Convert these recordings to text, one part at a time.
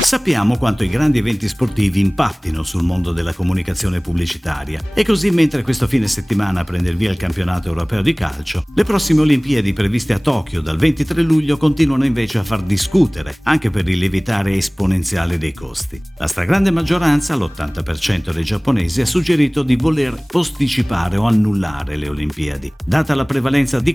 Sappiamo quanto i grandi eventi sportivi impattino sul mondo della comunicazione pubblicitaria e così mentre questo fine settimana prende il via il campionato europeo di calcio, le prossime Olimpiadi previste a Tokyo dal 23 luglio continuano invece a far discutere, anche per il lievitare esponenziale dei costi. La stragrande maggioranza, l'80% dei giapponesi, ha suggerito di voler posticipare o annullare le Olimpiadi, data la prevalenza di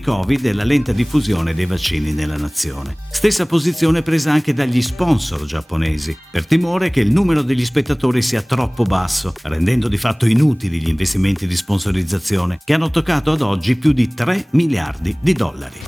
Covid e la lenta diffusione dei vaccini nella nazione. Stessa posizione presa anche dagli sponsor giapponesi mesi, per timore che il numero degli spettatori sia troppo basso, rendendo di fatto inutili gli investimenti di sponsorizzazione, che hanno toccato ad oggi più di 3 miliardi di dollari.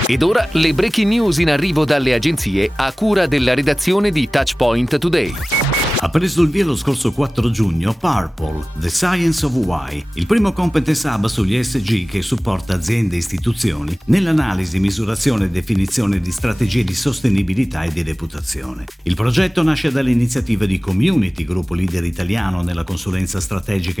Ed ora le breaking news in arrivo dalle agenzie a cura della redazione di Touchpoint Today. Ha preso il via lo scorso 4 giugno Purple, The Science of Why, il primo competence hub sugli SG che supporta aziende e istituzioni nell'analisi, misurazione e definizione di strategie di sostenibilità e di reputazione. Il progetto nasce dall'iniziativa di Community, gruppo leader italiano nella consulenza strategica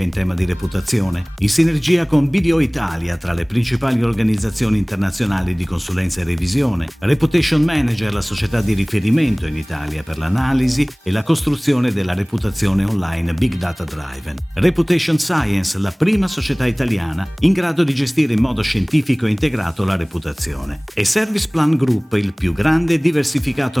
in tema di reputazione, in sinergia con Video Italia tra le principali organizzazioni internazionali di consulenza e revisione, Reputation Manager, la società di riferimento in Italia per l'analisi e la costruzione promozione della reputazione online Big Data Driven. Reputation Science, la prima società italiana in grado di gestire in modo scientifico e integrato la reputazione. E Service Plan Group, il più grande e diversificato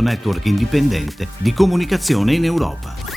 network indipendente di comunicazione in Europa.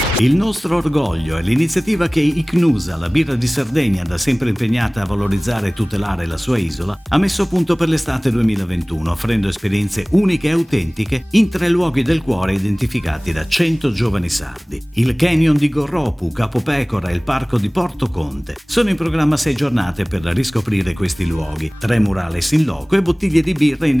Il nostro orgoglio è l'iniziativa che ICNUSA, la birra di Sardegna da sempre impegnata a valorizzare e tutelare la sua isola, ha messo a punto per l'estate 2021, offrendo esperienze uniche e autentiche in tre luoghi del cuore identificati da 100 giovani sardi. Il Canyon di Gorropu, Capopecora e il Parco di Porto Conte. Sono in programma sei giornate per riscoprire questi luoghi, tre murales in loco e bottiglie di birra in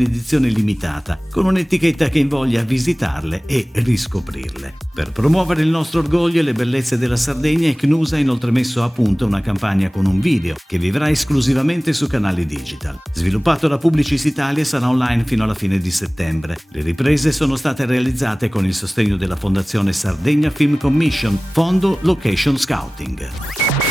edizione limitata, con un'etichetta che invoglia a visitarle e riscoprirle. Per promuovere il nostro orgoglio e le bellezze della Sardegna, Ecnusa ha inoltre messo a punto una campagna con un video che vivrà esclusivamente su canali digital. Sviluppato da Publicis Italia sarà online fino alla fine di settembre. Le riprese sono state realizzate con il sostegno della Fondazione Sardegna Film Commission, Fondo Location Scouting.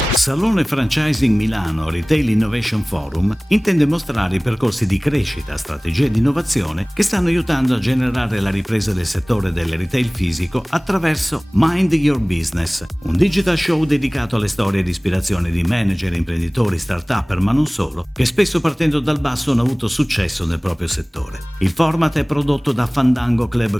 Salone Franchising Milano Retail Innovation Forum intende mostrare i percorsi di crescita, strategie di innovazione che stanno aiutando a generare la ripresa del settore del retail fisico attraverso Mind Your Business, un digital show dedicato alle storie di ispirazione di manager, imprenditori, start-up, ma non solo, che spesso partendo dal basso hanno avuto successo nel proprio settore. Il format è prodotto da Fandango Club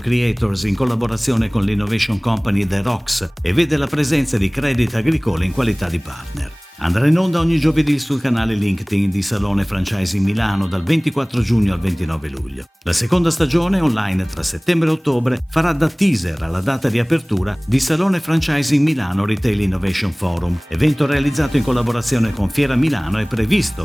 Creators in collaborazione con l'innovation company The Rocks e vede la presenza di Credit Agricole in qualità di partner partner. Andrà in onda ogni giovedì sul canale LinkedIn di Salone Franchising Milano dal 24 giugno al 29 luglio. La seconda stagione online tra settembre e ottobre farà da teaser alla data di apertura di Salone Franchising Milano Retail Innovation Forum, evento realizzato in collaborazione con Fiera Milano e previsto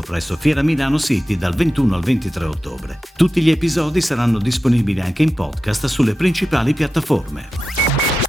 presso Fiera Milano City dal 21 al 23 ottobre. Tutti gli episodi saranno disponibili anche in podcast sulle principali piattaforme.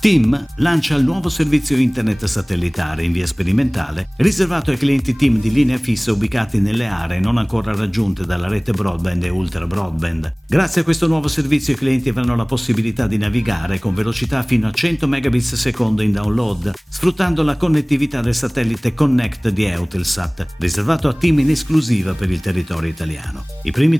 TIM lancia il nuovo servizio internet satellitare in via sperimentale riservato ai clienti TIM di linea fissa ubicati nelle aree non ancora raggiunte dalla rete broadband e ultra broadband. Grazie a questo nuovo servizio i clienti avranno la possibilità di navigare con velocità fino a 100 megabits secondo in download, sfruttando la connettività del satellite Connect di Eutelsat, riservato a TIM in esclusiva per il territorio italiano. I primi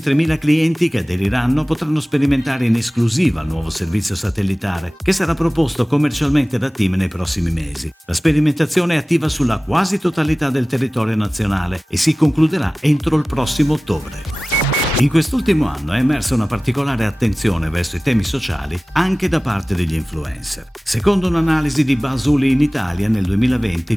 3.000 clienti che aderiranno potranno sperimentare in esclusiva il nuovo servizio satellitare, che sarà proposto commercialmente da Team nei prossimi mesi. La sperimentazione è attiva sulla quasi totalità del territorio nazionale e si concluderà entro il prossimo ottobre. In quest'ultimo anno è emersa una particolare attenzione verso i temi sociali anche da parte degli influencer. Secondo un'analisi di Basuli in Italia nel 2020,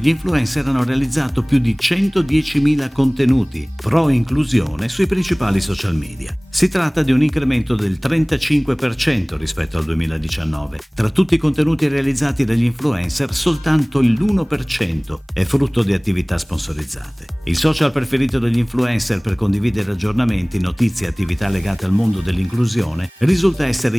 gli influencer hanno realizzato più di 110.000 contenuti pro inclusione sui principali social media. Si tratta di un incremento del 35% rispetto al 2019. Tra tutti i contenuti realizzati dagli influencer, soltanto l'1% è frutto di attività sponsorizzate. Il social preferito dagli influencer per condividere aggiornamenti, notizie notizie e attività legate al mondo dell'inclusione risulta essere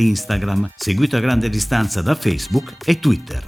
Instagram, seguito a grande distanza da Facebook e Twitter.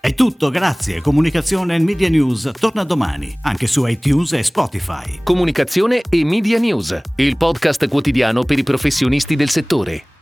È tutto, grazie. Comunicazione e Media News torna domani, anche su iTunes e Spotify. Comunicazione e Media News, il podcast quotidiano per i professionisti del settore.